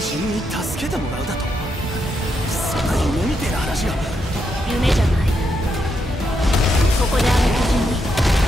君に助けてもらうだと。そんな夢みてえな話が夢じゃないここであの巨人に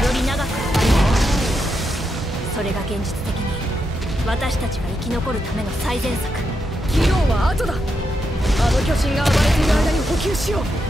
より長くかかりそれが現実的に。私たちが生き残るための最善策。議論は後だ。あの巨人が暴れている間に補給しよう。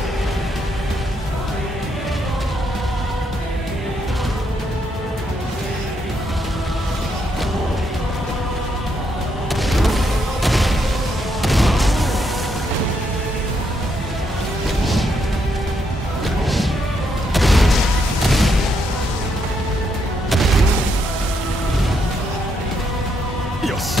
よし。あ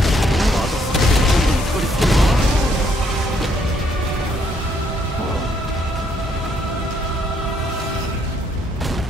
と少しで今に取り付ける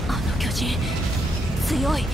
あの巨人強い。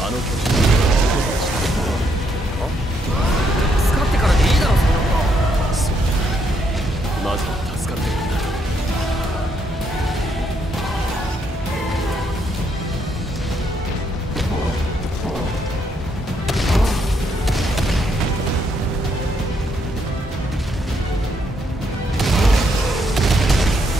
あの巨人。使ってからでいいだろそんなことそうだ。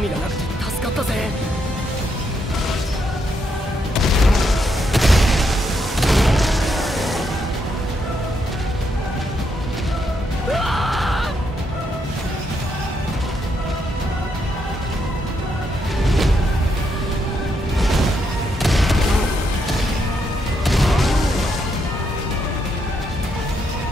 みだな。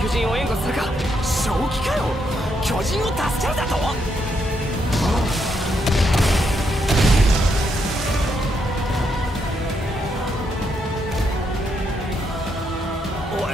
巨人を援護するか正気かよ。巨人を助けるだと？おい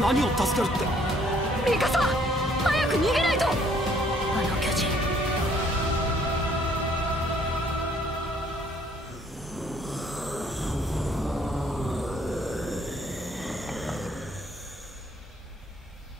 何を助けるって？ミカサ！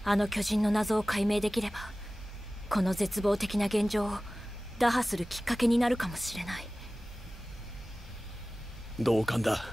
あの巨人の謎を解明できればこの絶望的な現状を打破するきっかけになるかもしれない。同感だ。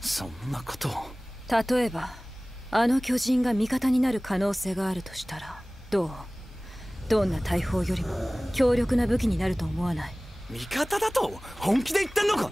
そんなこと。を例えばあの巨人が味方になる可能性があるとしたらどう？どんな大砲よりも強力な武器になると思わない？味方だと本気で言ってんのか？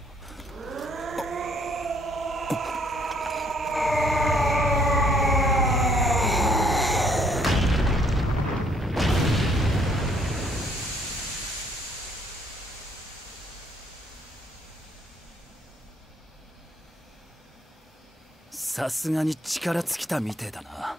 さすがに力尽きたみてえだな。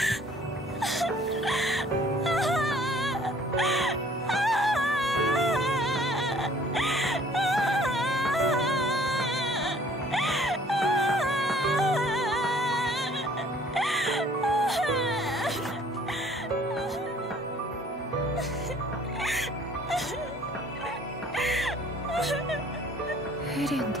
エレンだ。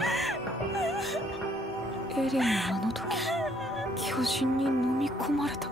エレンはあの時巨人に飲み込まれた。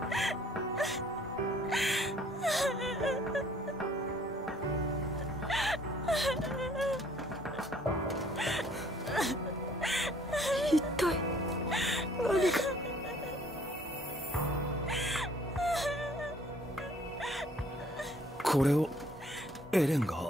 エレンが。